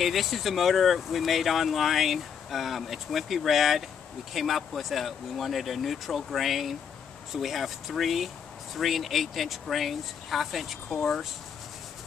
Okay, this is the motor we made online. Um, it's wimpy red. We came up with a, we wanted a neutral grain. So we have three, three and eighth inch grains, half inch cores,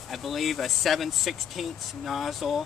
I believe a 7 16th nozzle.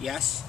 Yes.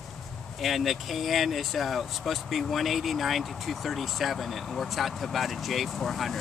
And the KN is uh, supposed to be 189 to 237. It works out to about a J400.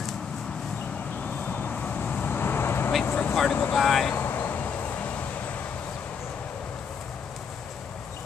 Wait for a car to go by.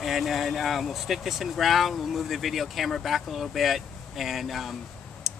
And then um, we'll stick this in the ground, we'll move the video camera back a little bit, and um,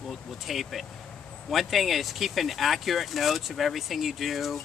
we'll, we'll tape it. One thing is keeping accurate notes of everything you do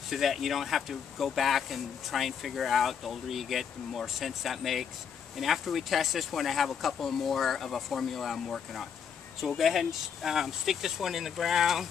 so that you don't have to go back and try and figure out. The older you get, the more sense that makes. And after we test this one, I have a couple more of a formula I'm working on. So we'll go ahead and um, stick this one in the ground.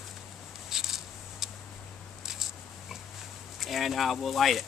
And uh, we'll light it.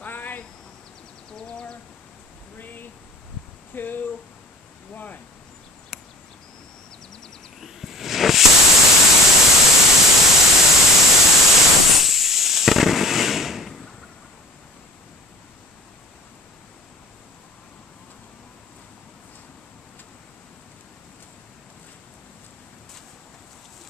Five, four, three, two, one.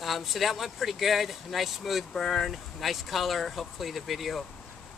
Um, so that went pretty good. Nice smooth burn, nice color. Hopefully the video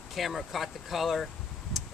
camera caught the color.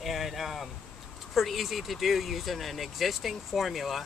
And um, it's pretty easy to do using an existing formula,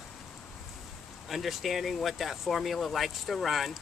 understanding what that formula likes to run,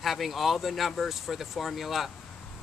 having all the numbers for the formula,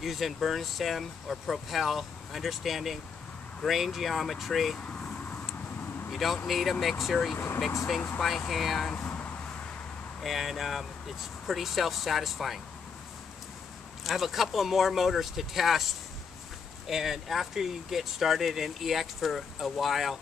using BurnSim or ProPep, understanding grain geometry. You don't need a mixer, you can mix things by hand, and um, it's pretty self-satisfying. I have a couple more motors to test and after you get started in EX for a while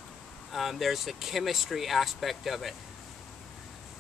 um, there's the chemistry aspect of it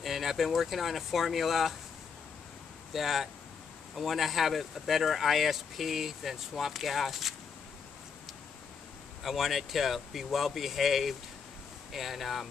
and I've been working on a formula that I want to have a, a better ISP than swamp gas I want it to be well behaved and um,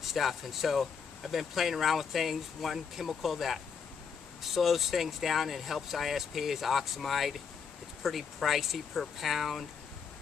stuff and so I've been playing around with things. One chemical that slows things down and helps ISP is oxamide. It's pretty pricey per pound.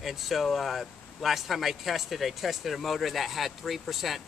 And so uh, last time I tested, I tested a motor that had 3%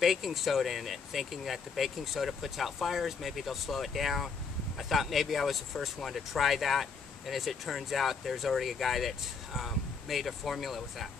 baking soda in it, thinking that the baking soda puts out fires, maybe they'll slow it down. I thought maybe I was the first one to try that. And as it turns out, there's already a guy that's um, made a formula with that.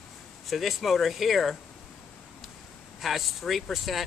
So this motor here has 3%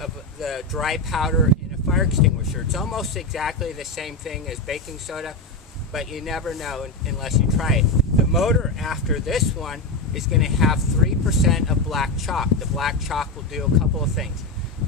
of the dry powder in a fire extinguisher. It's almost exactly the same thing as baking soda, but you never know unless you try it. The motor after this one is going to have 3% of black chalk. The black chalk will do a couple of things.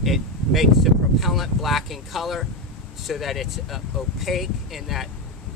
It makes the propellant black in color so that it's uh, opaque and that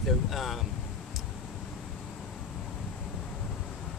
the um,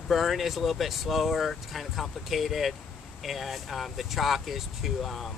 burn is a little bit slower, it's kind of complicated, and um, the chalk is to um,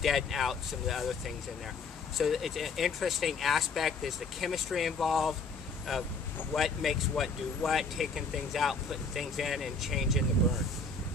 deaden out some of the other things in there. So it's an interesting aspect. is the chemistry involved of what makes what do what, taking things out, putting things in, and changing the burn.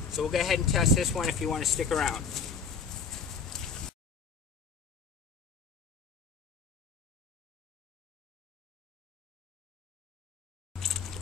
So we'll go ahead and test this one if you want to stick around.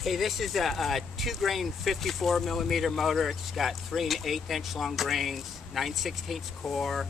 Okay, this is a, a, two grain 54 millimeter motor. It's got three and eighth inch long grains, 9 16ths core.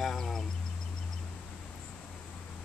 Um,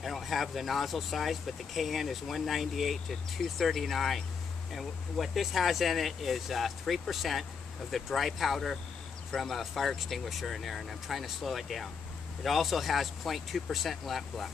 I don't have the nozzle size, but the KN is 198 to 239. And what this has in it is 3% uh, of the dry powder from a fire extinguisher in there, and I'm trying to slow it down. It also has 0.2% lamp black.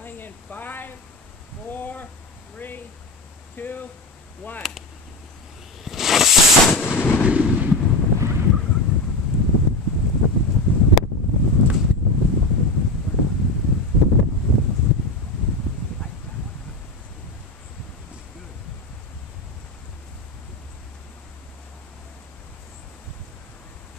Going in five, four, three, two, one.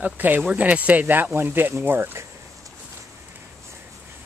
Okay, we're going to say that one didn't work.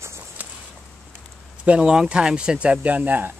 It's been a long time since I've done that.